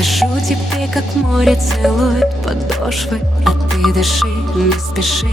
Скажу тебе, как море целует подошвы А ты дыши, не спеши,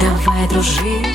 давай дружить.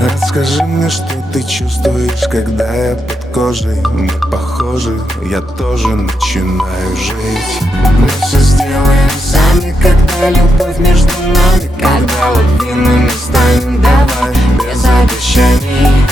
Расскажи мне, что ты чувствуешь, когда я под кожей. Мы похожи, я тоже начинаю жить. Мы все сделаем сами, когда любовь между нами Когда лавинами станем, давай, без обещаний.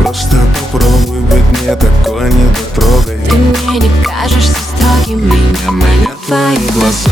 Просто попробуй быть мне такой недотрогой Ты мне не кажешься строгим, меня манят твои глаза.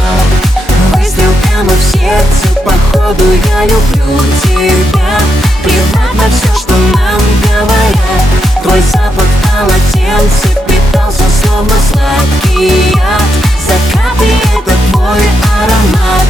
Выстрел прямо в сердце, походу я люблю тебя. Плевать на все, что нам говорят. Твой запах полотенце питался словно сладкий яд. За капли это твой аромат.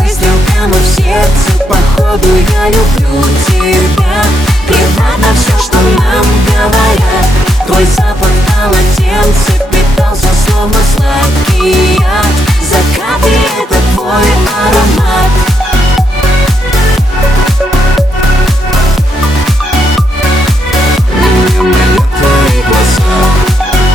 Выстрел прямо в сердце, походу я люблю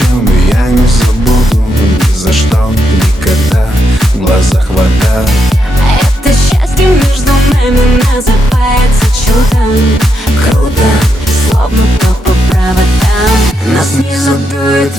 чем я не забуду? Ни за что, никогда В глазах вода. Это счастье между нами называется чудом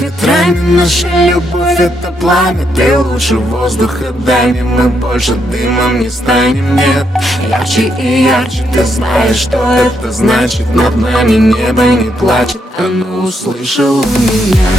ветрами Наша любовь это пламя. Ты лучше воздуха дай. Мне Мы больше дымом не станем, нет Ярче и ярче. Ты знаешь, что это значит. Над нами небо не плачет. Оно услышало меня.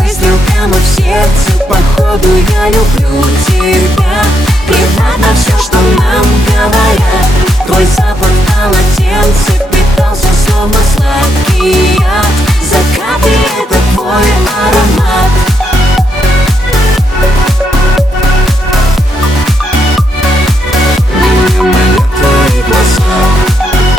Выстрел прямо в сердце, походу я люблю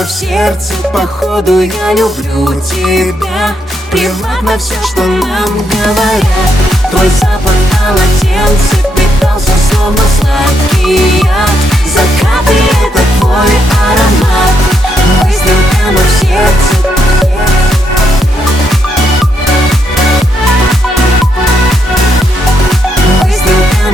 Прямо в сердце, походу я люблю тебя. Плевать на все, что нам говорят